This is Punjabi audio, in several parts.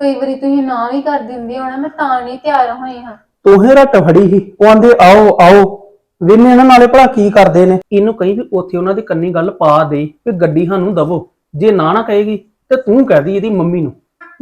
ਕਈ ਵਾਰੀ ਤੁਸੀਂ ਨਾ ਵੀ ਕਰ ਦਿੰਦੇ ਹੋ ਨਾ ਮੈਂ ਤਾਂ ਨਹੀਂ ਤਿਆਰ ਹੋਈ ਹਾਂ। ਤੋਹੇ ਰੱਟ ਫੜੀ ਸੀ। ਉਹ ਆਂਦੇ ਆਓ ਆਓ। ਵਿੰਨੇ ਇਹਨਾਂ ਨਾਲੇ ਭਲਾ ਕੀ ਕਰਦੇ ਨੇ? ਇਹਨੂੰ ਕਹੀ ਵੀ ਉੱਥੇ ਉਹਨਾਂ ਦੀ ਕੰਨੀ ਗੱਲ ਪਾ ਦੇ ਵੀ ਗੱਡੀ ਸਾਨੂੰ ਦਵੋ। ਜੇ ਨਾ ਨਾ ਕਹੇਗੀ ਤੇ ਤੂੰ ਕਹਿ ਦੀ ਇਹਦੀ ਮੰਮੀ ਨੂੰ।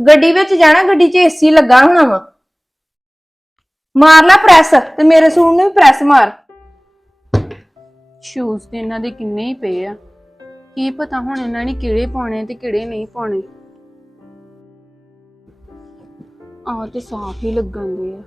ਗੱਡੀ ਵਿੱਚ ਜਾਣਾ ਗੱਡੀ 'ਚ ਏਸੀ ਲੱਗਾ ਹੋਣਾ ਵਾ। ਮਾਰ ਲੈ ਪ੍ਰੈਸ ਤੇ ਮੇਰੇ ਸੂਟ ਨੂੰ ਵੀ ਪ੍ਰੈਸ ਮਾਰ। ਸ਼ੂਜ਼ ਤੇ ਇਹਨਾਂ ਦੇ ਕਿੰਨੇ ਹੀ ਪਏ ਆ। ਕੀ ਪਤਾ ਹੁਣ ਇਹਨਾਂ ਨੇ ਕਿਹੜੇ ਪਾਉਣੇ ਤੇ ਕਿਹੜੇ ਨਹੀਂ ਪਾਉਣੇ। ਆ ਤੇ ਸਾਫ਼ ਹੀ ਲੱਗਣ ਦੇ ਆ।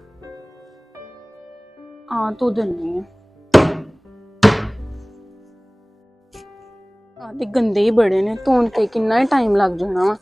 ਆ ਤੋਂ ਦਿੰਨੇ ਆ। ਆ ਤੇ ਗੰਦੇ ਹੀ ਬੜੇ ਨੇ, ਧੋਣ ਤੇ ਕਿੰਨਾ ਹੀ ਟਾਈਮ ਲੱਗ ਜਾਣਾ ਵਾ।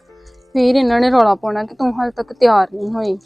ਫਿਰ ਇਹਨਾਂ ਨੇ ਰੌਲਾ ਪਾਉਣਾ ਕਿ ਤੂੰ ਹਾਲੇ ਤੱਕ ਤਿਆਰ ਨਹੀਂ ਹੋਈ।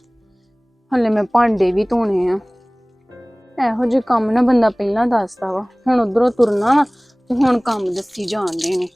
ਹਲੇ ਮੈਂ ਭਾਂਡੇ ਵੀ ਧੋਣੇ ਆ। ਇਹੋ ਜਿਹੇ ਕੰਮ ਨਾ ਬੰਦਾ ਪਹਿਲਾਂ ਦੱਸਦਾ ਵਾ, ਹੁਣ ਉਧਰੋਂ ਤੁਰਨਾ ਵਾ ਤੇ ਹੁਣ ਕੰਮ ਦੱਸੀ ਜਾਂਦੇ ਨੇ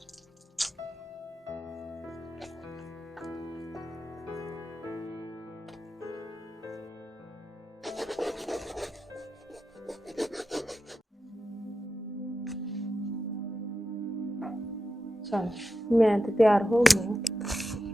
ਮੈਂ ਤੇ ਤਿਆਰ ਹੋ ਗਈ ਹਾਂ।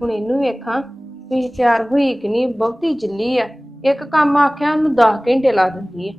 ਹੁਣ ਇਹਨੂੰ ਵੇਖਾਂ ਵੀ ਇਹ ਤਿਆਰ ਹੋਈ ਕਿ ਨਹੀਂ, ਬਹੁਤੀ ਜਿੱਲੀ ਆ। ਇੱਕ ਕੰਮ ਆਖਿਆ, ਉਹਨੂੰ 10 ਘੰਟੇ ਲਾ ਦਿੰਦੀ ਹੈ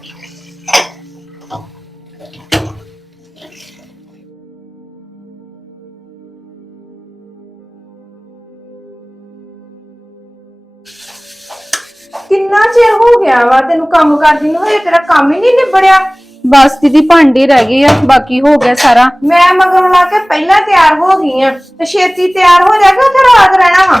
ਕਿੰਨਾ ਚਿਰ ਹੋ ਗਿਆ ਵਾ ਤੈਨੂੰ ਕੰਮ ਕਰਦੀ ਨੂੰ? ਹੋਏ ਤੇਰਾ ਕੰਮ ਹੀ ਨਹੀਂ ਨਿਬੜਿਆ। ਬਸ ਦੀਦੀ ਭਾਂਡੇ ਰਹਿ ਗਏ ਆ ਬਾਕੀ ਹੋ ਗਿਆ ਸਾਰਾ। ਮੈਂ ਮਗਰੋਂ ਲਾ ਕੇ ਪਹਿਲਾਂ ਤਿਆਰ ਹੋ ਗਈ ਆ ਤੇ ਛੇਤੀ ਤਿਆਰ ਹੋ ਜਾ ਕੇ ਉੱਥੇ ਰਾਤ ਰਹਿਣਾ ਵਾ।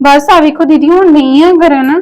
ਬਸ ਆ ਵੇਖੋ ਦੀਦੀ ਹੁਣ ਨਹੀਂ ਆ ਕਰਨ।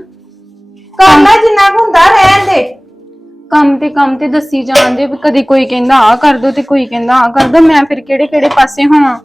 ਕਰ ਲੈ ਜਿੰਨਾ ਕੁ ਹੁੰਦਾ ਰਹਿਣ ਦੇ। ਕੰਮ ਤੇ ਕੰਮ ਤੇ ਦੱਸੀ ਜਾਂਦੇ ਵੀ ਕਦੀ ਕੋਈ ਕਹਿੰਦਾ ਆ ਕਰ ਦੋ ਤੇ ਕੋਈ ਕਹਿੰਦਾ ਆ ਕਰ ਦੋ ਮੈਂ ਫਿਰ ਕਿਹੜੇ ਕਿਹੜੇ ਪਾਸੇ ਹੋਵਾਂ?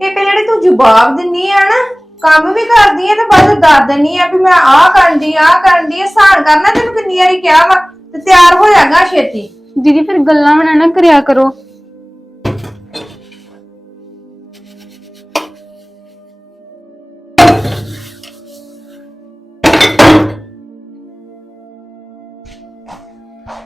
ਇੱਕ ਜਿਹੜੀ ਤੂੰ ਜਵਾਬ ਦਿੰਨੀ ਆ ਨਾ ਕੰਮ ਵੀ ਕਰਦੀ ਆ ਤੇ ਬਾਅਦ ਦੱਸ ਦਿੰਨੀ ਆ ਵੀ ਮੈਂ ਆਹ ਕਰਦੀ ਆਹ ਕਰਦੀ ਸਾਨ ਕਰਨਾ ਤੈਨੂੰ ਕਿੰਨੀ ਵਾਰੀ ਕਿਹਾ ਵਾ ਤੇ ਤਿਆਰ ਹੋ ਜਾਗਾ ਛੇਤੀ। ਦੀਦੀ ਫਿਰ ਗੱਲਾਂ ਬਣਾ ਨਾ ਕਰਿਆ ਕਰੋ।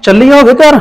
ਚੱਲੀ ਹੋਵੇ ਘਰ?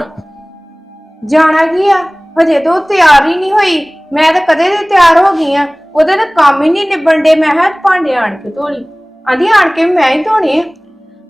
ਜਾਣਾ ਕੀ ਆ? ਹਜੇ ਤਾਂ ਉਹ ਤਿਆਰ ਹੀ ਨਹੀਂ ਹੋਈ। ਮੈਂ ਤਾਂ ਕਦੇ ਦੇ ਤਿਆਰ ਹੋ ਗਈ ਆ। ਉਹਦੇ ਤਾਂ ਕੰਮ ਹੀ ਨਹੀਂ ਨਿਬਣ ਡੇ ਮੈਂ ਹਾਂ ਭਾਂਡੇ ਆਣ ਕੇ ਧੋਲੀ ਆਂਦੀ ਆਣ ਕੇ ਮੈਂ ਹੀ ਧੋਣੇ ਆ।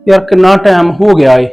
ਯਾਰ ਕਿੰਨਾ ਟਾਈਮ ਹੋ ਗਿਆ ਏ।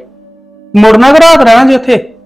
ਮੁੜਨਾ ਕਿ ਰਾਤ ਰਹਿਣਾ ਜੇ ਉੱਥੇ।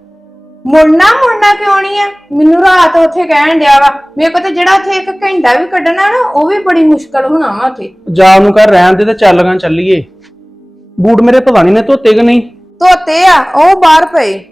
ਮੁੜਨਾ ਮੁੜਨਾ ਕਿਉਂ ਨਹੀਂ ਆ? ਮੈਨੂੰ ਰਾਤ ਉੱਥੇ ਕਹਿਣ ਡਿਆ ਵਾ ਮੇਰੇ ਕੋਲ ਤਾਂ ਜਿਹੜਾ ਉੱਥੇ ਇੱਕ ਘੰਟਾ ਵੀ ਕੱਢਣਾ ਨਾ ਉਹ ਵੀ ਬੜੀ ਮੁਸ਼ਕਲ ਹੋਣਾ ਵਾ ਉੱਥੇ। ਜਾ ਨੂੰ ਕਰ ਰਹਿਣ ਦੇ ਤੇ ਚੱਲ ਗਾ ਚੱਲੀਏ। ਬੂਟ ਮੇਰੇ ਪਤਾ ਨਹੀਂ ਨੇ ਧੋਤੇ ਕਿ ਨਹੀਂ। ਧੋਤੇ ਆ ਉਹ ਬਾਹਰ ਪਏ।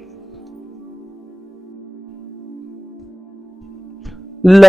ਲੈ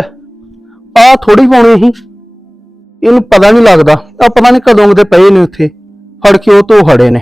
ਆ ਥੋੜੀ ਪਾਉਣੀ ਸੀ। ਇਹਨੂੰ ਪਤਾ ਨਹੀਂ ਲੱਗਦਾ। ਆ ਪਤਾ ਨਹੀਂ ਕਦੋਂ ਦੇ ਪਏ ਨੇ ਉੱਥੇ। ਫੜ ਕੇ ਉਹ ਧੋ ਖੜੇ ਨੇ।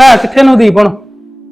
ਹੈ ਕਿੱਥੇ ਨਵਦੀਪ ਹੁਣ?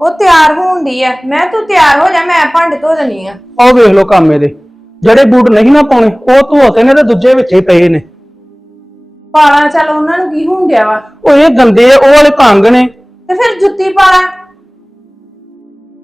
ਉਹ ਤਿਆਰ ਹੋਣ ਦੀ ਆ। ਮੈਂ ਤੂੰ ਤਿਆਰ ਹੋ ਜਾ ਮੈਂ ਭਾਂਡੇ ਧੋ ਦਨੀ ਆ। ਆਹ ਵੇਖ ਲਓ ਕੰਮ ਇਹਦੇ ਜਿਹੜੇ ਬੂਟ ਨਹੀਂ ਨਾ ਪਾਉਣੇ ਉਹ ਧੋਤੇ ਨੇ ਤੇ ਦੂਜੇ ਵਿੱਚੇ ਹੀ ਪਏ ਨੇ। ਪਾਲਾ ਚੱਲ ਉਹਨਾਂ ਨੂੰ ਕੀ ਹੋਣ ਡਿਆ ਵਾ? ਉਹ ਇਹ ਗੰਦੇ ਆ ਉਹ ਵਾਲੇ ਭੰਗ ਨੇ। ਤੇ ਫਿਰ ਜੁੱਤੀ ਪਾਲਾ।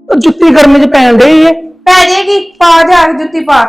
ਉਹ ਜੁੱਤੀ ਗਰਮੀ ਚ ਪੈਣ ਡਈ ਏ। ਪੈ ਜਾਏਗੀ ਪਾ ਜਾ ਕੇ ਜੁੱਤੀ ਪਾ।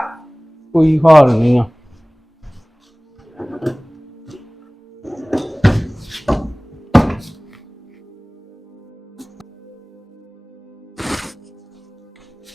ਕੋਈ ਹਾਲ ਨਹੀਂ ਆ।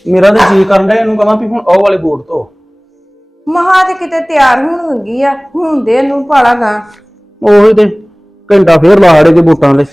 ਮੇਰਾ ਤਾਂ ਜੀ ਕਰਨ ਡਿਆ ਇਹਨੂੰ ਕਹਾਂ ਵੀ ਹੁਣ ਉਹ ਵਾਲੇ ਬੂਟ ਧੋ ਮਹਾ ਤੇ ਕਿਤੇ ਤਿਆਰ ਹੋਣ ਲੱਗੀ ਆ ਹੁੰਦੇ ਨੂੰ ਪਾਲਾ ਗਾ। ਉਹੀ ਤੇ ਘੰਟਾ ਫੇਰ ਲਾੜੇ ਦੇ ਬੂਟਾਂ ਦੇ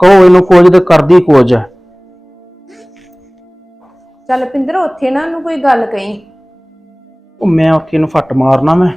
ਕਹੋ ਇਹਨੂੰ ਕੁਝ ਤੇ ਕਰਦੀ ਕੁਝ। ਆ ਚੱਲ ਪਿੰਦਰ ਉੱਥੇ ਨਾ ਉਹਨੂੰ ਕੋਈ ਗੱਲ ਕਹੀ। ਉਹ ਮੈਂ ਉੱਥੇ ਇਹਨੂੰ ਫੱਟ ਮਾਰਨਾ ਮੈਂ।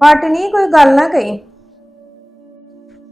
ਫਟ ਨਹੀਂ ਕੋਈ ਗੱਲ ਨਾ ਕਹੀ।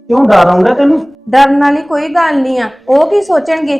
ਕਿਉਂ ਡਰ ਆਉਂਦਾ ਤੈਨੂੰ? ਡਰਨ ਵਾਲੀ ਕੋਈ ਗੱਲ ਨਹੀਂ ਆ ਉਹ ਕੀ ਸੋਚਣਗੇ?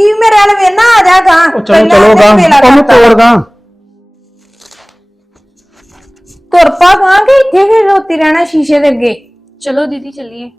ਕੀ ਮੇਰੇ ਨਾਲ ਵੇਨਾ ਆ ਜਾਗਾ ਉਹ ਚਲੋ ਚਲੋ ਗਾ। ਉਹਨੂੰ ਤੋੜ ਗਾ। ਤੁਰ ਪਾ ਗਾ ਕਿ ਇੱਥੇ ਫਿਰ ਰੋਤੀ ਰਹਿਣਾ ਸ਼ੀਸ਼ੇ ਦੇ ਅੱਗੇ? ਚਲੋ ਦੀਦੀ ਚੱਲੀਏ।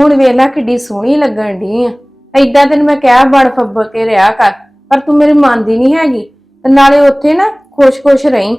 ਹੁਣ ਵੇਲਾ ਕਿੱਡੀ ਸੋਹਣੀ ਲੱਗਣ ਢੀ ਆ। ਐਦਾਂ ਤੈਨੂੰ ਮੈਂ ਕਿਹਾ ਬੜ ਫੱਬਲ ਕੇ ਰਿਆ ਕਰ। ਪਰ ਤੂੰ ਮੇਰੀ ਮੰਨਦੀ ਨਹੀਂ ਹੈਗੀ। ਤੇ ਨਾਲੇ ਉੱਥੇ ਨਾ ਖੁਸ਼-ਖੁਸ਼ ਰਹੀਂ।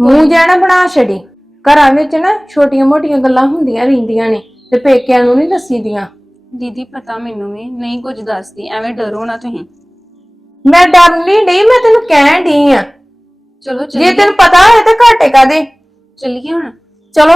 ਮੂੰਹ ਜਾਣਾ ਬਣਾ ਛੜੀ ਘਰਾਂ ਵਿੱਚ ਨਾ ਛੋਟੀਆਂ-ਮੋਟੀਆਂ ਗੱਲਾਂ ਹੁੰਦੀਆਂ ਰਹਿੰਦੀਆਂ ਨੇ। ਤੇ ਪੇਕਿਆਂ ਨੂੰ ਨਹੀਂ ਦੱਸੀਦੀਆਂ। ਦੀਦੀ ਪਤਾ ਮੈਨੂੰ ਵੀ ਨਹੀਂ ਕੁਝ ਦੱਸਦੀ ਐਵੇਂ ਡਰੋ ਨਾ ਤੁਸੀਂ। ਮੈਂ ਡਰ ਨਹੀਂ ਡਈ ਮੈਂ ਤੈਨੂੰ ਕਹਿਣ ਢੀ ਆ। ਚਲੋ ਜੇ ਚੱਲੀਏ। ਤੈਨੂੰ ਪਤਾ ਹੋਏ ਤਾਂ ਘਾਟੇ ਕਾਦੇ ਚੱਲੀਏ ਹੁਣ। ਚਲੋ।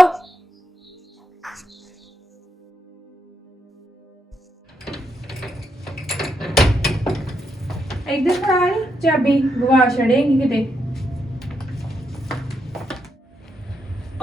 ਇੱਧਰ ਫੜਾ ਨੀ ਚਾਬੀ ਗਵਾ ਛੜੇਗੀ ਕਿਤੇ।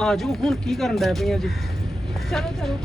ਆਜੋ ਹੁਣ ਕੀ ਕਰਨ ਡੈ ਪਈਆਂ ਜੀ? ਚਲੋ ਚਲੋ।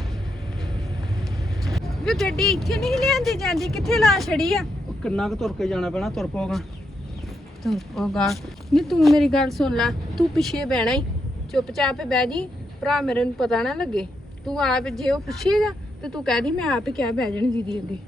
ਵੀ ਗੱਡੀ ਇੱਥੇ ਨਹੀਂ ਲਿਆਂਦੀ ਜਾਂਦੀ ਕਿੱਥੇ ਲਾ ਛੜੀ ਆ? ਉਹ ਕਿੰਨਾ ਕੁ ਤੁਰ ਕੇ ਜਾਣਾ ਪੈਣਾ ਤੁਰ ਪੋਗਾ ਤੂੰ ਹੋਗਾ ਨਹੀਂ ਤੂੰ ਮੇਰੀ ਗੱਲ ਸੁਣ ਲੈ ਤੂੰ ਪਿੱਛੇ ਬਹਿਣਾ ਹੀ ਚੁੱਪਚਾਪ ਬਹਿ ਜੀ ਭਰਾ ਮੇਰੇ ਨੂੰ ਪਤਾ ਨਾ ਲੱਗੇ। ਤੂੰ ਆਪ ਜੇ ਉਹ ਪੁੱਛੇਗਾ ਤੇ ਤੂੰ ਕਹਿ ਦੀ ਮੈਂ ਆਪ ਹੀ ਕਿਹਾ ਬਹਿ ਜਾਣੀ ਦੀਦੀ ਅੱਗੇ।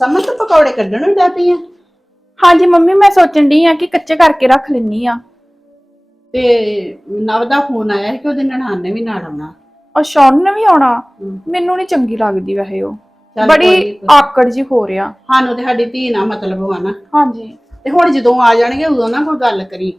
ਸਮਝ ਤਾਂ ਪਕੌੜੇ ਕੱਢਣ ਨੂੰ ਡੈ ਪਈ ਆ? ਹਾਂਜੀ ਮੰਮੀ ਮੈਂ ਸੋਚਣ ਡਈ ਆ ਕਿ ਕੱਚੇ ਕਰਕੇ ਰੱਖ ਲੈਣੀ ਆ। ਤੇ ਨਵ ਦਾ ਫੋਨ ਆਇਆ ਸੀ ਕਿ ਉਹਦੇ ਨਨਾਣ ਨੇ ਵੀ ਨਾਲ ਆਉਣਾ। ਔਰ ਸ਼ੌਨ ਨੇ ਵੀ ਆਉਣਾ। ਹਮ। ਮੈਨੂੰ ਨਹੀਂ ਚੰਗੀ ਲੱਗਦੀ ਵੈਸੇ ਉਹ। ਚੱਲ ਕੋਈ ਬੜੀ ਨੀ, ਆਕੜ ਜੀ ਹੋ ਰਿਹਾ। ਸਾਨੂੰ ਤੇ ਸਾਡੀ ਧੀ ਨਾਲ ਮਤਲਬ ਵਾ ਨਾ। ਹਾਂਜੀ। ਤੇ ਹੁਣ ਜਦੋਂ ਆ ਜਾਣਗੇ ਉਦੋਂ ਨਾ ਕੋਈ ਗੱਲ ਕਰੀ।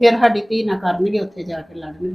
ਫਿਰ ਸਾਡੀ ਧੀ ਨਾਲ ਕਰਨਗੇ ਉੱਥੇ ਜਾ ਕੇ ਲੜਨਗੇ।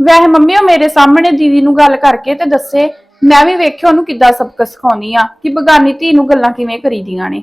ਵੈਸੇ ਮੰਮੀ ਉਹ ਮੇਰੇ ਸਾਹਮਣੇ ਦੀਦੀ ਨੂੰ ਗੱਲ ਕਰਕੇ ਤੇ ਦੱਸੇ ਮੈਂ ਵੀ ਵੇਖਿਆ ਉਹਨੂੰ ਕਿੱਦਾਂ ਸਬਕ ਸਿਖਾਉਂਦੀ ਆ ਕਿ ਬਗਾਨੀ ਧੀ ਨੂੰ ਗੱਲਾਂ ਕਿਵੇਂ ਕਰੀਦੀਆਂ ਨੇ।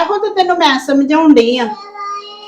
ਇਹੋ ਤਾਂ ਤੈਨੂੰ ਮੈਂ ਸਮਝਾਉਣ ਡਈ ਆ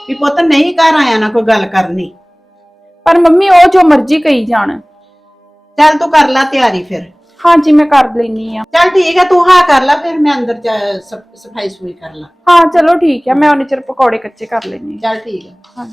ਵੀ ਪੁੱਤ ਨਹੀਂ ਘਰ ਆਇਆ ਨਾ ਕੋਈ ਗੱਲ ਕਰਨੀ। ਪਰ ਮੰਮੀ ਉਹ ਜੋ ਮਰਜ਼ੀ ਕਹੀ ਜਾਣ। ਚੱਲ ਤੂੰ ਕਰ ਲੈ ਤਿਆਰੀ ਫਿਰ। ਹਾਂਜੀ ਮੈਂ ਕਰ ਲੈਣੀ ਆ ਚੱਲ ਠੀਕ ਆ ਤੂੰ ਹਾਂ ਕਰ ਲੈ ਫਿਰ ਮੈਂ ਅੰਦਰ ਜਾ- ਸਫ- ਸਫ਼ਾਈ ਸੁਈ ਕਰ ਲਾ। ਹਾਂ ਚਲੋ ਠੀਕ ਹੈ ਮੈਂ ਉਹਨੇ ਚਿਰ ਪਕੌੜੇ ਕੱਚੇ ਕਰ ਲੈਣੀ ਚੱਲ ਠੀਕ ਆ ਹਾਂ।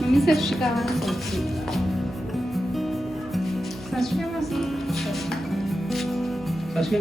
ਮੰਮੀ ਸਤਿ ਸ਼੍ਰੀ ਅਕਾਲ। ਸਤਿ ਸ਼੍ਰੀ ਅਕਾਲ ਮਾਸੀ। ਸਸਕੇ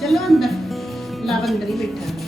ਚਲੋ ਅੰਦਰ ਲਵ ਅੰਦਰ ਹੀ ਬੈਠਾ।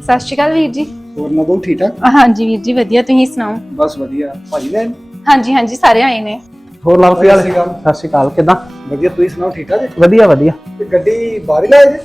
ਸਤਿ ਸ਼੍ਰੀ ਅਕਾਲ ਵੀਰ ਜੀ। ਹੋਰ ਨਾ ਬਹੁਤ ਠੀਕ ਠਾਕ। ਹਾਂਜੀ ਵੀਰ ਜੀ ਵਧੀਆ ਤੁਸੀਂ ਸੁਣਾਓ? ਬਸ ਵਧੀਆ। ਭਾਜੀ ਨੇ? ਹਾਂਜੀ ਹਾਂਜੀ ਸਾਰੇ ਆਏ ਨੇ। ਹੋਰ ਲਵ ਕੀ ਹਾਲ ਸਤਿ ਸ਼੍ਰੀ ਅਕਾਲ। ਸਤਿ ਸ਼੍ਰੀ ਅਕਾਲ ਕਿਦਾਂ? ਵਧੀਆ ਤੁਸੀਂ ਸੁਣਾਓ ਠੀਕ ਠਾਕ ਜੀ? ਵਧੀਆ ਵਧੀਆ। ਤੇ ਗੱਡੀ ਬਾਹਰ ਹੀ ਲਾਏ ਜੇ?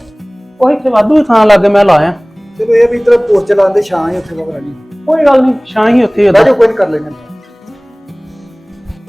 ਉਹ ਇੱਥੇ ਵਾਧੂ ਥਾਂ ਲੱਗੇ ਮੈਂ ਲਾਇਆ। ਚਲੋ ਇਹ ਵੀ ਇਧਰ ਪੋਰਚ ਲਾਉਂਦੇ ਛਾਂ ਹੀ ਉੱਥੇ ਨਹੀਂ ਕੋਈ ਗੱਲ ਨਹੀਂ ਸ਼ਾਂ ਹੀ ਉੱਥੇ ਬਾਜੋ ਉਹਦਾ ਕੋਈ ਕਰ ਲੈਣਾ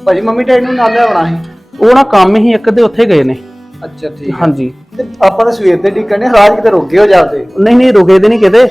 ਭਾਜੀ ਮੰਮੀ ਡੈਡੀ ਨੂੰ ਨਾਲ ਲਿਆਉਣਾ ਸੀ। ਉਹ ਨਾ ਕੰਮ ਹੀ ਇੱਕ ਦੇ ਉੱਥੇ ਗਏ ਨੇ। ਅੱਛਾ ਠੀਕ ਹੈ। ਹਾਂਜੀ। ਤੇ ਆਪਾਂ ਤਾਂ ਸਵੇਰ ਦੇ ਡੀਕਣ ਨੇ ਰਾਜ ਕਿਤੇ ਰੁਕ ਗਏ ਹੋ ਜਾਂਦੇ ਨਹੀਂ ਨਹੀਂ ਰੁਕੇ ਦੇ ਨਹੀਂ ਕਿਤੇ।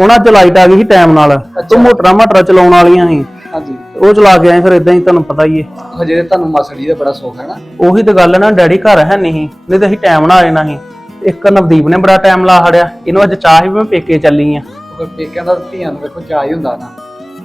ਉਹਨਾਂ ਚ ਲਾਈਟ ਆ ਗਈ ਸੀ ਟਾਈਮ ਨਾਲ। ਤੇ ਮੋਟਰਾਂ ਮਾਟਰਾਂ ਚਲਾਉਣ ਵਾਲੀਆਂ ਸੀ। ਹਾਂਜੀ। ਉਹ ਚਲਾ ਕੇ ਆਏ ਫਿਰ ਇਦਾਂ ਹੀ ਤੁਹਾਨੂੰ ਪਤਾ ਹੀ ਹੈ ਹਜੇ ਤਾਂ ਤੁਹਾਨੂੰ ਮਾਸੜੀ ਦਾ ਬੜਾ ਸੁੱਖ ਹੈ ਨਾ। ਉਹੀ ਤਾਂ ਗੱਲ ਹੈ ਨਾ ਡੈਡੀ ਘਰ ਹੈ ਨਹੀਂ ਨਹੀਂ ਤਾਂ ਅਸੀਂ ਟਾਈਮ ਨਾਲ ਆ ਜਾਣਾ ਸੀ। ਇੱਕ ਨਵਦੀਪ ਨੇ ਬੜਾ ਟਾਈਮ ਲਾ ਹੜਿਆ ਇਹਨੂੰ ਅੱਜ ਚਾਹ ਹੀ ਵੀ ਮੈਂ ਪੇਕੇ ਚੱਲੀ ਆ। ਫਿਰ ਪੇਕਿਆਂ ਦਾ ਧੀਆਂ ਨੂੰ ਵੇਖੋ ਚਾਹ ਹੀ ਹੁੰਦਾ ਨਾ।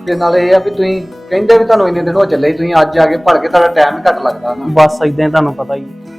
ਤੇ ਨਾਲੇ ਇਹ ਆ ਵੀ ਤੁਸੀਂ ਕਹਿੰਦੇ ਵੀ ਤੁਹਾਨੂੰ ਇੰਨੇ ਦਿਨ ਹੋ ਚੱਲੇ ਸੀ, ਤੁਸੀਂ ਅੱਜ ਆ ਕੇ ਭੜ ਕੇ ਤੁਹਾਡਾ ਟਾਈਮ ਘੱਟ ਲੱਗਦਾ ਨਾ। ਬਸ ਇਦਾਂ ਹੀ ਤੁਹਾਨੂੰ ਪਤਾ ਹੀ ਹੈ।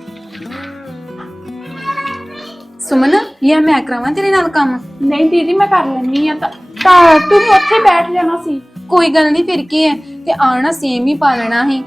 ਸੁਮਨ ਇਹ ਮੈਂ ਕਰਾਵਾਂ ਤੇਰੇ ਨਾਲ ਕੰਮ? ਨਹੀਂ ਦੀਦੀ ਮੈਂ ਕਰ ਲੈਣੀ ਆ ਤਾਂ ਤਾਂ ਉੱਥੇ ਬੈਠ ਜਾਣਾ ਸੀ। ਕੋਈ ਗੱਲ ਨਹੀਂ ਫਿਰ ਕੀ ਹੈ? ਤੇ ਆਣਾ ਸੇਮ ਹੀ ਪਾ ਲੈਣਾ ਸੀ।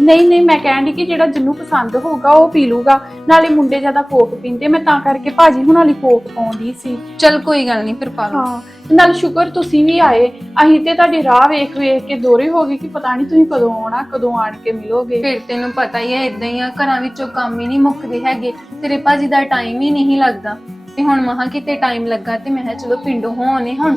ਨਹੀਂ ਨਹੀਂ ਮੈਂ ਕਹਿਣ ਦੀ ਕਿ ਜਿਹੜਾ ਜਿਹਨੂੰ ਪਸੰਦ ਹੋਊਗਾ ਉਹ ਪੀ ਲੂਗਾ ਨਾਲੇ ਮੁੰਡੇ ਜ਼ਿਆਦਾ ਕੋਕ ਪੀਂਦੇ ਮੈਂ ਤਾਂ ਕਰਕੇ ਭਾਜੀ ਹੁਣਾਂ ਲਈ ਕੋਕ ਪਾਉਂਦੀ ਸੀ। ਚਲ ਕੋਈ ਗੱਲ ਨਹੀਂ ਫਿਰ ਪਾ ਲਓ। ਹਾਂ ਤੇ ਨਾਲ ਸ਼ੁਕਰ ਤੁਸੀਂ ਵੀ ਆਏ। ਅਸੀਂ ਤੇ ਤੁਹਾਡੀ ਰਾਹ ਵੇਖ ਵੇਖ ਕੇ ਦੋਰੇ ਹੋ ਗਏ ਕਿ ਪਤਾ ਨਹੀਂ ਤੁਸੀਂ ਕਦੋਂ ਆਉਣਾ ਕਦੋਂ ਆਣ ਕੇ ਮਿਲੋਗੇ। ਫਿਰ ਤੈਨੂੰ ਪਤਾ ਹੀ ਹੈ ਇਦਾਂ ਹੀ ਆ ਘਰਾਂ ਵਿੱਚੋਂ ਕੰਮ ਹੀ ਨਹੀਂ ਮੁੱਕਦੇ ਹੈਗੇ। ਤੇਰੇ ਭਾਜੀ ਦਾ ਟਾਈਮ ਹੀ ਨਹੀਂ ਲੱਗਦਾ। ਤੇ ਹੁਣ ਮਹਾ ਕਿਤੇ ਟਾਈਮ ਲੱਗਾ ਤੇ ਮੈਂ ਕਿਹਾ ਚਲੋ ਪਿੰਡੋਂ ਹੋਣੇ ਹੁਣ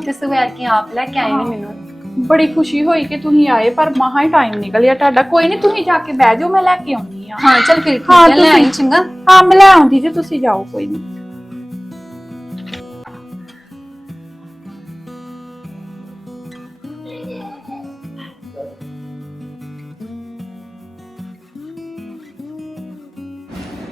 ਤੇ ਸਵੇਰ ਕੇ ਆਪ ਲੈ ਕੇ ਆਏ ਨੇ ਮੈਨੂੰ। ਬੜੀ ਖੁਸ਼ੀ ਹੋਈ ਕਿ ਤੁਸੀਂ ਆਏ ਪਰ ਮਹਾ ਹੀ ਟਾਈਮ ਨਿਕਲਿਆ ਤੁਹਾਡਾ। ਕੋਈ ਨਹੀਂ ਤੁਸੀਂ ਜਾ ਕੇ ਬਹਿ ਜਾਓ ਮੈਂ ਲੈ ਕੇ ਆਉਂਦੀ ਆ ਹਾਂ ਚਲ ਫਿਰ ਠੀਕ ਹਾਂ, ਲੈ ਆਈ ਤੁਸੀਂ- ਚੰਗਾ। ਹਾਂ ਮੈਂ ਲੈ ਆਉਂਦੀ ਜੇ ਤੁਸੀਂ ਜਾਓ ਕੋਈ ਨਹੀਂ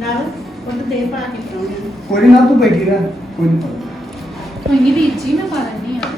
ਨਾਲ ਉਹ ਦੇ ਪਾ ਕੇ ਕੋਈ ਨਾ ਤੂੰ ਬੈਠੀ ਰਹਿ ਕੋਈ ਨਹੀਂ ਕੋਈ ਨਹੀਂ ਵੀਰ ਜੀ ਮੈਂ ਪਾ ਲੈਣੀ ਆ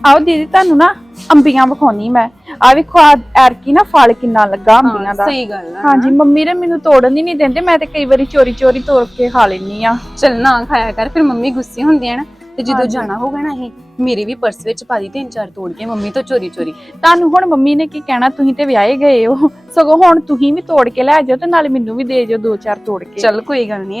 ਆਓ ਦੀਦੀ ਤੁਹਾਨੂੰ ਨਾ ਅੰਬੀਆਂ ਵਿਖਾਉਣੀ ਮੈਂ। ਆ ਵੇਖੋ ਆ ਐਰਕੀ ਨਾ ਫਲ ਕਿੰਨਾ ਲੱਗਾ ਅੰਬੀਆਂ ਹਾਂ ਦਾ। ਸਹੀ ਗੱਲ ਆ ਹਾਂਜੀ ਮੰਮੀ ਨੇ ਮੈਨੂੰ ਤੋੜਨ ਹੀ ਨਹੀਂ ਦਿੰਦੇ ਮੈਂ ਤੇ ਕਈ ਵਾਰੀ ਚੋਰੀ ਚੋਰੀ ਤੋੜ ਕੇ ਖਾ ਲੈਣੀ ਆ। ਚਲ ਨਾ ਖਾਇਆ ਕਰ ਫਿਰ ਮੰਮੀ ਗੁੱਸੇ ਹੁੰਦੀ ਆ ਨਾ ਤੇ ਜਦੋਂ ਜਾਣਾ ਹੋਗਾ ਨਾ ਇਹ ਮੇਰੀ ਵੀ ਪਰਸ ਵਿੱਚ ਪਾ ਦੀ ਤਿੰਨ ਚਾਰ ਤੋੜ ਕੇ ਮੰਮੀ ਤੋਂ ਚੋਰੀ ਚੋਰੀ। ਤੁਹਾਨੂੰ ਹੁਣ ਮੰਮੀ ਨੇ ਕੀ ਕਹਿਣਾ ਤੁਸੀਂ ਤੇ ਵਿਆਹੇ ਗਏ ਹੋ। ਸਗੋਂ ਹੁਣ ਤੁਸੀਂ ਵੀ ਤੋੜ ਕੇ ਲੈ ਜਾਓ ਤੇ ਨਾਲੇ ਮੈਨੂੰ ਵੀ ਦੇ ਜਾਓ ਦੋ ਚਾਰ ਤੋੜ ਕੇ। ਚਲ ਕੋਈ ਗੱਲ ਨਹੀਂ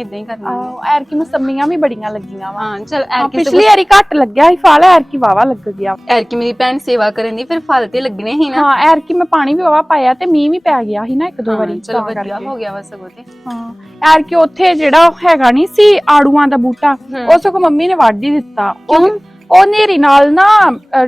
ਇਦਾਂ ਹੀ ਕਰਨਾ। ਆਹੋ, ਐਰਕੀ ਮਸੰਮੀਆਂ ਵੀ ਬੜੀਆਂ ਲੱਗੀਆਂ ਵਾ। ਹਾਂ ਚਲ ਹਾਂ, ਐਰਕੀ ਪਿਛਲੀ ਵਾਰੀ ਘੱਟ ਲੱਗਿਆ ਸੀ ਫਲ ਐਰਕੀ ਵਾਵਾ ਲੱਗ ਗਿਆ। ਐਰਕੀ ਮੇਰੀ ਭੈਣ ਸੇਵਾ ਕਰਨ ਦੀ ਫਿਰ ਫਲ ਤੇ ਲੱਗਣੇ ਹੀ ਨਾ। ਹਾਂ ਐਰਕੀ ਮੈਂ ਪਾਣੀ ਵੀ ਵਾਵਾ ਪਾਇਆ ਤੇ ਮੀਂਹ ਵੀ ਪੈ ਗਿਆ ਸੀ ਨਾ ਇੱਕ ਦੋ ਵਾਰੀ ਚਲੋ ਵਧੀਆ। ਹੋ ਗਿਆ ਵਾ ਸਗੋਂ ਤੇ। ਹਾਂ ਐਰਕੀ ਉੱਥੇ ਜਿਹੜਾ ਹੈਗਾ ਨਹੀਂ ਸੀ ਆੜੂਆਂ ਦਾ ਬੂਟਾ। ਉਹ ਸਗੋਂ ਮੰਮੀ ਨੇ ਵੱਢ ਹੀ ਦਿੱਤਾ। ਉਹ ਉਹ ਨੇਰੀ ਨਾਲ ਨਾ ਅਹ,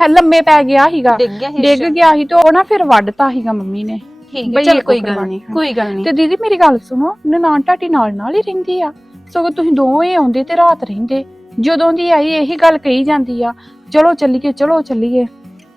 ਹੈ ਲੰਮੇ ਪੈ ਗਿਆ ਸੀਗਾ। ਡਿੱਗ ਗਿਆ ਡਿੱਗ ਗਿਆ ਸੀ ਤੇ ਉਹ ਨਾ ਫਿਰ ਵੱਢਤਾ ਸੀਗਾ ਮੰਮੀ ਨੇ। ਠੀਕ ਬਈ ਚਲ ਕੋਈ ਗੱਲ ਨਹੀਂ। ਕੋਈ ਗੱਲ ਨਹੀਂ। ਤੇ ਦੀਦੀ ਮੇਰੀ ਗੱਲ ਸੁਣੋ ਨਨਾਣ ਟਾਟੀ ਨਾਲ ਨਾਲ ਹੀ ਰਹਿੰਦੀ ਆ। ਸਗੋਂ ਤੁਸੀਂ ਦੋਵੇਂ ਆਉਂਦੇ ਤੇ ਰਾਤ ਰਹਿੰਦੇ। ਜਦੋਂ ਦੀ ਆਈ ਇਹੀ ਗੱਲ ਕਹੀ ਜਾਂਦੀ ਆ ਚਲੋ ਚੱਲੀਏ ਚਲੋ ਚੱਲੀਏ।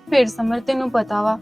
ਫਿਰ ਸਮਰ ਤੈਨੂੰ ਪਤਾ ਵਾ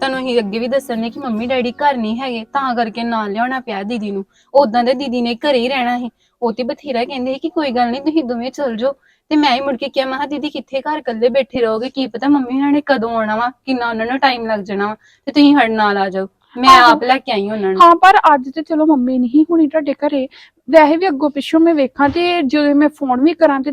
ਤੈਨੂੰ ਹੀ ਅੱਗੇ ਵੀ ਦੱਸਣ ਨੇ ਕਿ ਮੰਮੀ ਡੈਡੀ ਘਰ ਨਹੀਂ ਹੈਗੇ ਤਾਂ ਕਰਕੇ ਨਾਲ ਲਿਆਉਣਾ ਪਿਆ ਦੀਦੀ ਨੂੰ। ਉਦਾਂ ਦੇ ਦੀਦੀ ਨੇ ਘਰੇ ਹੀ ਰਹਿਣਾ ਸੀ। ਉਹ ਤੇ ਬਥੇਰਾ ਕਹਿੰਦੇ ਸੀ ਕਿ ਕੋਈ ਗੱਲ ਨਹੀਂ ਤੁਸੀਂ ਦੋਵੇਂ ਚਲ ਜਾਓ। ਤੇ ਮੈਂ ਹੀ ਮੁੜ ਕੇ ਕਿਹਾ ਮੈਂ ਕਿਹਾ ਦੀਦੀ ਕਿੱਥੇ ਘਰ ਇਕੱਲੇ ਬੈਠੇ ਰਹੋਗੇ? ਕੀ ਪਤਾ ਮੰਮੀ ਉਹਨਾਂ ਨੇ ਕਦੋਂ ਆਉਣਾ ਵਾ? ਕਿੰਨਾ ਉਹਨਾਂ ਨੂੰ ਟਾਈਮ ਲੱਗ ਜਾਣਾ ਵਾ? ਤੇ ਤੁਸੀਂ ਸਾਡੇ ਨਾਲ ਆ ਜਾਓ। ਮੈਂ ਆਹੋ। ਆਪ ਲੈ ਕੇ ਆਈ ਉਹਨਾਂ ਨੂੰ। ਹਾਂ ਪਰ ਅੱਜ ਤੇ ਚਲੋ ਮੰਮੀ ਨਹੀਂ ਹੁਣੀ ਤੁਹਾਡੇ ਘਰੇ। ਵੈਸੇ ਵੀ ਅੱਗੋਂ ਪਿੱਛੋਂ ਮੈਂ ਵੇਖਾਂ ਤੇ ਜਦੋਂ ਮੈਂ ਫੋਨ ਵੀ ਕਰਾਂ ਤੇ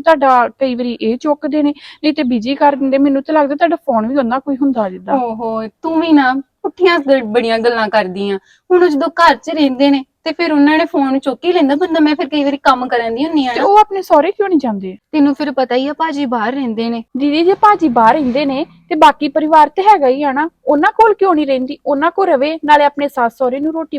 ਤੁਹਾਡਾ ਕਈ ਵਾਰੀ ਇਹ ਚੁੱਕਦੇ ਨੇ ਨਹੀਂ ਤੇ ਬਿਜ਼ੀ ਕਰ ਦਿੰਦੇ। ਮੈਨੂੰ ਤੇ ਲੱਗਦਾ ਤੁਹਾਡਾ ਫੋਨ ਵੀ ਉਹਨਾਂ ਕੋਈ ਹੁੰਦਾ ਜਿੱਦਾਂ। ਓਹੋ ਤੂੰ ਵੀ ਨਾ ਪੁੱਠੀਆਂ ਗ- ਬੜੀਆਂ ਗੱਲਾਂ ਕਰਦੀ ਆ। ਹੁਣ ਉਹ ਜਦੋਂ ਘਰ 'ਚ ਰਹਿੰਦੇ ਨੇ ਤੇ ਫਿਰ ਉਹਨਾਂ ਨੇ ਫੋਨ ਚੁੱਕ ਹੀ ਲੈਂਦਾ ਬੰਦਾ ਮੈਂ ਫਿਰ ਕਈ ਵਾਰੀ ਕੰਮ ਕਰਨ ਦੀ ਹੁੰਨੀ ਆ ਤੇ ਉਹ ਆਪਣੇ ਸਹੁਰੇ ਕਿਉਂ ਨਹੀਂ ਜਾਂਦੇ? ਤੈਨੂੰ ਫਿਰ ਪਤਾ ਹੀ ਆ ਭਾਜੀ ਬਾਹਰ ਰਹਿੰਦੇ ਨੇ। ਦੀਦੀ ਜੇ ਭਾਜੀ ਬਾਹਰ ਰਹਿੰਦੇ ਨੇ ਤੇ ਬਾਕੀ ਪਰਿਵਾਰ ਤੇ ਹੈਗਾ ਹੀ ਆ ਨਾ ਉਹਨਾਂ ਕੋਲ ਕਿਉਂ ਨਹੀਂ ਰਹਿੰਦੀ? ਉਹਨਾਂ ਕੋਲ ਰਵੇ ਨਾਲੇ ਆਪਣੇ ਸੱਸ ਸਹੁਰੇ ਨੂੰ ਰੋਟੀ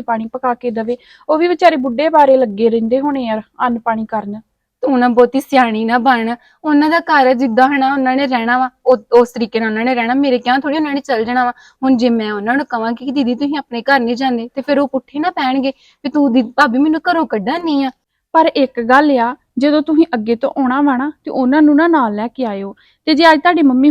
ਪਾਣੀ ਪਕਾ ਕੇ ਦਵੇ। ਉਹ ਵੀ ਵਿਚਾਰੇ ਬੁੱਢੇ ਬਾਰੇ ਲੱਗੇ ਰਹਿੰਦੇ ਹੋਣੇ ਯਾਰ ਅੰਨ ਪਾਣੀ ਕਰਨ। ਤੂੰ ਨਾ ਬਹੁਤੀ ਸਿਆਣੀ ਨਾ ਬਣ। ਉਹਨਾਂ ਦਾ ਘਰ ਹੈ ਜਿੱਦਾਂ ਹਨਾ ਉਹਨਾਂ ਨੇ ਰਹਿਣਾ ਵਾ। ਉਹ- ਉਸ ਤਰੀਕੇ ਨਾਲ ਉਹਨਾਂ ਨੇ ਰਹਿਣਾ। ਮੇਰੇ ਕਿਹਾ ਥੋੜੀ ਉਹਨਾਂ ਨੇ ਚੱਲ ਜਾਣਾ ਵਾ। ਹੁਣ ਜੇ ਮੈਂ ਉਹਨਾਂ ਨੂੰ ਕਹਾਂ ਕਿ ਦੀਦੀ ਤੁਸੀਂ ਆਪਣੇ ਘਰ ਨਹੀਂ ਜਾਂਦੇ, ਤੇ ਫਿਰ ਉਹ ਪੁੱਠੇ ਨਾ ਪੈਣਗੇ ਵੀ ਤੂੰ ਦੀ ਭਾਬੀ ਮੈਨੂੰ ਘਰੋਂ ਕੱਢਣ ਨਹੀਂ ਆ। ਪਰ ਇੱਕ ਗੱਲ ਆ, ਜਦੋਂ ਤੁਸੀਂ ਅੱਗੇ ਤੋਂ ਆਉਣਾ ਵਾ ਨਾ, ਤੇ ਉਹਨਾਂ ਨੂੰ ਨਾ ਨਾਲ ਲੈ ਕੇ ਆਇਓ। ਤੇ ਜੇ ਅੱਜ ਤੁਹਾਡੀ ਮੰਮੀ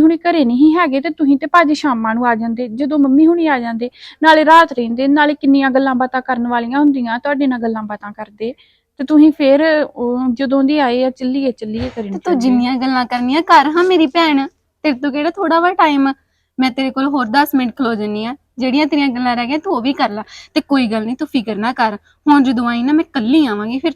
ਹੁਣੀ ਘਰੇ ਨਹੀਂ ਹੈਗੇ, ਤੇ ਤੁਸੀਂ ਤੇ ਭਾਜੀ ਸ਼ਾਮਾਂ ਨੂੰ ਆ ਜਾਂਦੇ। ਜਦੋਂ ਮੰਮੀ ਹੁਣੀ ਆ ਜਾਂਦੇ, ਨਾਲੇ ਰਾਤ ਰਹਿੰਦੇ, ਨਾਲੇ ਕਿੰਨੀਆਂ ਗੱਲਾਂ ਬਾਤਾਂ ਕਰਨ ਵਾਲੀਆਂ ਹੁੰਦੀਆਂ, ਤੁਹਾਡੇ ਨਾਲ ਗੱਲਾਂ ਬਾਤਾਂ ਕਰਦੇ। ਤੇ ਤੁਸੀਂ ਫੇਰ ਉਹ ਜਦੋਂ ਦੀ ਆਏ ਆ ਚੱਲੀਏ ਚੱਲੀਏ ਕਰਨ ਤੇ ਤੂੰ ਜਿੰਨੀਆਂ ਗੱਲਾਂ ਕਰਨੀਆਂ ਕਰ ਹਾਂ ਮੇਰੀ ਭੈਣ। ਤੇਰੇ ਤੋਂ ਕਿਹੜਾ ਥੋੜਾ ਵਾ ਟਾਈਮ ਮੈਂ ਤੇਰੇ ਕੋਲ ਹੋਰ 10 ਮਿੰਟ ਖਲੋ ਜੰਨੀ ਆ ਜਿਹੜੀਆਂ ਤੇਰੀਆਂ ਗੱਲਾਂ ਰਹਿ ਗਈਆਂ ਤੂੰ ਉਹ ਵੀ ਕਰ ਲੈ। ਤੇ ਕੋਈ ਗੱਲ ਨਹੀਂ ਤੂੰ ਫਿਕਰ ਨਾ ਕਰ। ਹੁਣ ਜਦੋਂ ਆਈ ਨਾ ਮੈਂ ਕੱਲੀ ਆਵਾਂਗੀ ਫਿਰ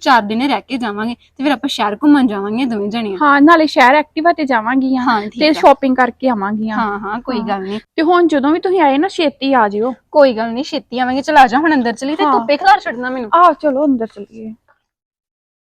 4 ਦਿਨ ਰਹਿ ਕੇ ਜਾਵਾਂਗੇ। ਤੇ ਫਿਰ ਆਪਾਂ ਸ਼ਹਿਰ ਘੁੰਮਣ ਜਾਵਾਂਗੇ ਦੋਵੇਂ ਜਣੀਆਂ। ਹਾਂ ਨਾਲੇ ਸ਼ਹਿਰ ਐਕਟਿਵਾ ਤੇ ਜਾਵਾਂਗੀਆਂ ਹਾਂ। ਠੀਕ ਤੇ ਆ। ਸ਼ਾਪਿੰਗ ਕਰਕੇ ਆਵਾਂਗੀਆਂ ਹਾਂ। ਹਾਂ ਕੋਈ। ਗੱਲ ਨਹੀਂ। ਤੇ ਹੁਣ ਜਦੋਂ ਵੀ ਤੁਸੀਂ ਆਏ ਨਾ ਛੇਤੀ ਆ ਜਿਓ। ਕੋਈ ਗੱਲ ਨਹੀਂ ਛੇਤੀ ਆਵਾਂਗੇ। ਚਲ ਆ ਜਾ ਹੁਣ ਅੰਦਰ ਚਲੀ ਤੇ ਹਾਂ। ਧੁੱਪੇ ਖਲਾਰ ਛੱਡਣਾ ਮੈਨੂੰ। ਆਹ ਚਲੋ ਅੰਦਰ ਚੱਲੀਏ।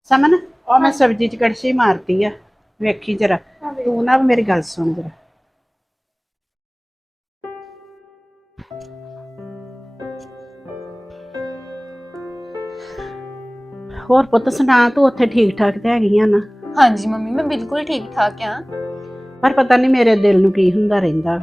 ਸਮਨ ਉਹ ਮੈਂ ਸਬਜ਼ੀ ਚ ਕੜਛੀ ਮਾਰਤੀ ਆ। ਵੇਖੀ ਜਰਾ ਤੂੰ ਨਾ ਮੇਰੀ ਗੱਲ ਸੁਣ ਜਰਾ। ਹੋਰ ਪੁੱਤ ਸੁਣਾ ਤੂੰ ਉੱਥੇ ਠੀਕ ਠਾਕ ਤੇ ਹੈਗੀ ਆ ਨਾ? ਹਾਂਜੀ ਮੰਮੀ ਮੈਂ ਬਿਲਕੁਲ ਠੀਕ ਠਾਕ ਆ। ਪਰ ਪਤਾ ਨਹੀਂ ਮੇਰੇ ਦਿਲ ਨੂੰ ਕੀ ਹੁੰਦਾ ਰਹਿੰਦਾ।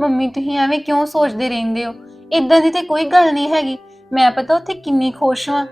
ਮੰਮੀ ਤੁਸੀਂ ਐਵੇਂ ਕਿਉਂ ਸੋਚਦੇ ਰਹਿੰਦੇ ਹੋ? ਇਦਾਂ ਦੀ ਤੇ ਕੋਈ ਗੱਲ ਨਹੀਂ ਹੈਗੀ। ਮੈਂ ਪਤਾ ਉੱਥੇ ਕਿੰਨੀ ਖੁਸ਼ ਹਾਂ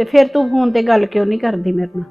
ਤੇ ਫਿਰ ਤੂੰ ਫੋਨ ਤੇ ਗੱਲ ਕਿਉਂ ਨਹੀਂ ਕਰਦੀ ਮੇਰੇ ਨਾਲ?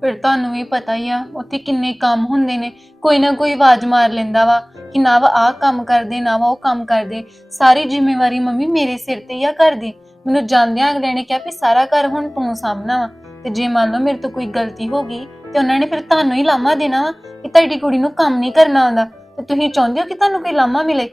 ਫਿਰ ਤੁਹਾਨੂੰ ਵੀ ਪਤਾ ਹੀ ਆ ਉੱਥੇ ਕਿੰਨੇ ਕੰਮ ਹੁੰਦੇ ਨੇ। ਕੋਈ ਨਾ ਕੋਈ ਆਵਾਜ਼ ਮਾਰ ਲੈਂਦਾ ਵਾ ਕਿ ਨਾ ਵਾ ਆਹ ਕੰਮ ਕਰਦੇ ਨਾ ਵਾ ਉਹ ਕੰਮ ਕਰਦੇ। ਸਾਰੀ ਜ਼ਿੰਮੇਵਾਰੀ ਮੰਮੀ ਮੇਰੇ ਸਿਰ ਤੇ ਹੀ ਆ ਕਰਦੀ ਮੈਨੂੰ ਜਾਂਦਿਆਂ ਅਗਲੇ ਨੇ ਕਿਹਾ ਵੀ ਸਾਰਾ ਘਰ ਹੁਣ ਤੂੰ ਸਾਂਭਣਾ ਵਾ। ਤੇ ਜੇ ਮੰਨ ਲਓ ਮੇਰੇ ਤੋਂ ਕੋਈ ਗਲਤੀ ਹੋ ਗਈ ਤੇ ਉਹਨਾਂ ਨੇ ਫਿਰ ਤੁਹਾਨੂੰ ਹੀ ਲਾਮਾ ਦੇਣਾ ਵਾ ਕਿ ਤੁਹਾਡੀ ਕੁੜੀ ਨੂੰ ਕੰਮ ਨਹੀਂ ਕਰਨਾ ਆਉਂਦਾ। ਤੇ ਤੁਸੀਂ ਚਾਹੁੰਦੇ ਹੋ ਕਿ ਤੁਹਾਨੂੰ ਕੋਈ ਲਾਮਾ ਮਿਲੇ?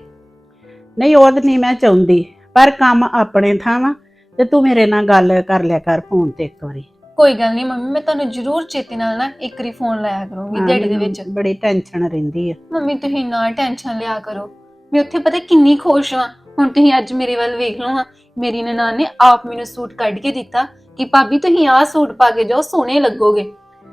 ਨਹੀਂ ਉਹ ਤਾਂ ਨਹੀਂ ਮੈਂ ਚਾਹੁੰਦੀ ਪਰ ਕੰਮ ਆਪਣੇ ਥਾਂ ਵਾ। ਤੇ ਤੂੰ ਮੇਰੇ ਨਾਲ ਗੱਲ ਕਰ ਲਿਆ ਕਰ ਫੋਨ ਤੇ ਇੱਕ ਵਾਰੀ। ਕੋਈ ਗੱਲ ਨਹੀਂ ਮੰਮੀ ਮੈਂ ਤੁਹਾਨੂੰ ਜ਼ਰੂਰ ਚੇਤੇ ਨਾਲ ਨਾ ਇੱਕ ਵਾਰੀ ਫੋਨ ਲਾਇਆ ਕਰੂੰਗੀ ਹਾਂ, ਦਿਹਾੜੀ ਦੇ ਮੈਨੂੰ ਵਿੱਚ। ਬੜੀ ਟੈਨਸ਼ਨ ਰਹਿੰਦੀ ਆ। ਮੰਮੀ ਤੁਸੀਂ ਨਾ ਟੈਨਸ਼ਨ ਲਿਆ ਕਰੋ। ਮੈਂ ਉੱਥੇ ਪਤਾ ਕਿੰਨੀ ਖੁਸ਼ ਹਾਂ ਹੁਣ ਤੁਸੀਂ ਅੱਜ ਮੇਰੇ ਵੱਲ ਵੇਖ ਲਓ ਹਾਂ। ਮੇਰੀ ਨਨਾਣ ਨੇ ਆਪ ਮੈਨੂੰ ਸੂਟ ਕੱਢ ਕੇ ਦਿੱਤਾ ਕਿ ਭਾਬੀ ਤੁਸੀਂ ਆਹ ਸੂਟ ਪਾ ਕੇ ਜਾਓ ਸੋਹਣੇ ਲੱਗੋਗੇ।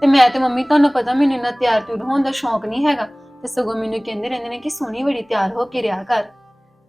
ਤੇ ਮੈਂ ਤੇ ਮੰਮੀ ਤੁਹਾਨੂੰ ਪਤਾ ਮੈਨੂੰ ਇੰਨਾ ਤਿਆਰ ਤਿਉਰ ਹੋਣ ਦਾ ਸ਼ੌਂਕ ਨਹੀਂ ਹੈਗਾ। ਤੇ ਸਗੋਂ ਮੈਨੂੰ ਕਹਿੰਦੇ ਰਹਿੰਦੇ ਨੇ ਕਿ ਸੋਹਣੀ ਬੜੀ ਤਿਆਰ ਹੋ ਕੇ ਰਿਹਾ ਕਰ।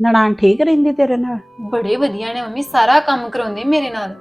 ਨਨਾਣ ਠੀਕ ਰਹਿੰਦੀ ਤੇਰੇ ਨਾਲ? ਬੜੇ ਵਧੀਆ ਨੇ ਮੰਮੀ ਸਾਰਾ ਕੰਮ ਕਰਾਉਂਦੇ ਮੇਰੇ ਨਾਲ।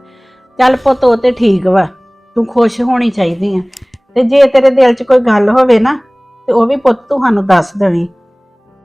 ਚੱਲ ਪੁੱਤ ਉਹ ਤੇ ਠੀਕ ਵਾ। ਤੂੰ ਖੁਸ਼ ਹੋਣੀ ਚਾਹੀਦੀ ਆ। ਤੇ ਜੇ ਤੇਰੇ ਦਿਲ 'ਚ ਕੋਈ ਗੱਲ ਹੋਵੇ ਨਾ ਤੇ ਉਹ ਵੀ ਪੁੱਤ ਤੁਹਾਨੂੰ ਦੱਸ ਦੇਵੀਂ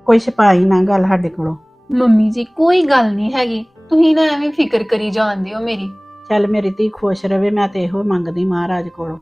ਕੋਈ ਛਪਾਈ ਨਾ ਗੱਲ ਸਾਡੇ ਕੋਲੋਂ। ਮੰਮੀ ਜੀ ਕੋਈ ਗੱਲ ਨਹੀਂ ਹੈਗੀ। ਤੁਸੀਂ ਨਾ ਐਵੇਂ ਫਿਕਰ ਕਰੀ ਜਾਂਦੇ ਹੋ ਮੇਰੀ। ਚੱਲ ਮੇਰੀ ਧੀ ਖੁਸ਼ ਰਵੇ ਮੈਂ ਤੇ ਇਹੋ ਮੰਗਦੀ ਮਹਾਰਾਜ ਕੋਲੋਂ।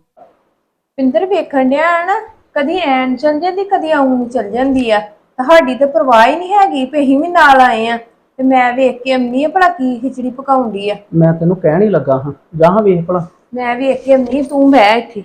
ਪਿੰਦਰ ਵੇਖਣ ਡਿਆ ਨਾ ਕਦੀ ਐਨ ਚਲ ਜਾਂਦੀ ਕਦੀ ਆਉਂ ਚਲ ਜਾਂਦੀ ਆ। ਤੁਹਾਡੀ ਤੇ ਪਰਵਾਹ ਹੀ ਨਹੀਂ ਹੈਗੀ ਵੀ ਅਸੀਂ ਵੀ ਨਾਲ ਆਏ ਆ। ਤੇ ਮੈਂ ਵੇਖ ਕੇ ਅੰਮੀ ਭਲਾ ਕੀ ਖਿਚੜੀ ਪਕਾਉਂਦੀ ਆ। ਮੈਂ ਤੈਨੂੰ ਕਹਿਣ ਹੀ ਲੱਗਾ ਹਾਂ ਜਾ ਹਾਂ ਵੇਖ ਭਲਾ। ਮੈਂ ਵੇਖ ਕੇ ਅੰਮੀ ਤੂੰ ਬਹਿ ਇੱਥੇ।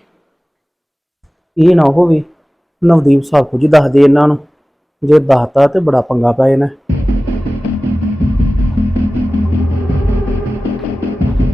ਇਹ ਨਾ ਹੋਵੇ ਨਵਦੀਪ ਸਭ ਕੁਝ ਦੱਸ ਦੇ ਇਹਨਾਂ ਨੂੰ। ਜੇ ਦੱਸਤਾ ਤੇ ਬੜਾ ਪੰਗਾ ਪੈ ਜਾਣਾ।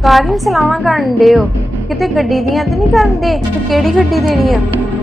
ਕਾਹਦੀਆਂ ਸਲਾਹਾਂ ਕਰਨ ਦੇ ਹੋ? ਕਿਤੇ ਗੱਡੀ ਦੀਆਂ ਤੇ ਨਹੀਂ ਕਰਨ ਦੇ? ਤੇ ਕਿਹੜੀ ਗੱਡੀ ਦੇਣੀ ਆ?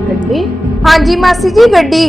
ਗੱਡੀ? ਹਾਂਜੀ ਮਾਸੀ ਜੀ ਗੱਡੀ।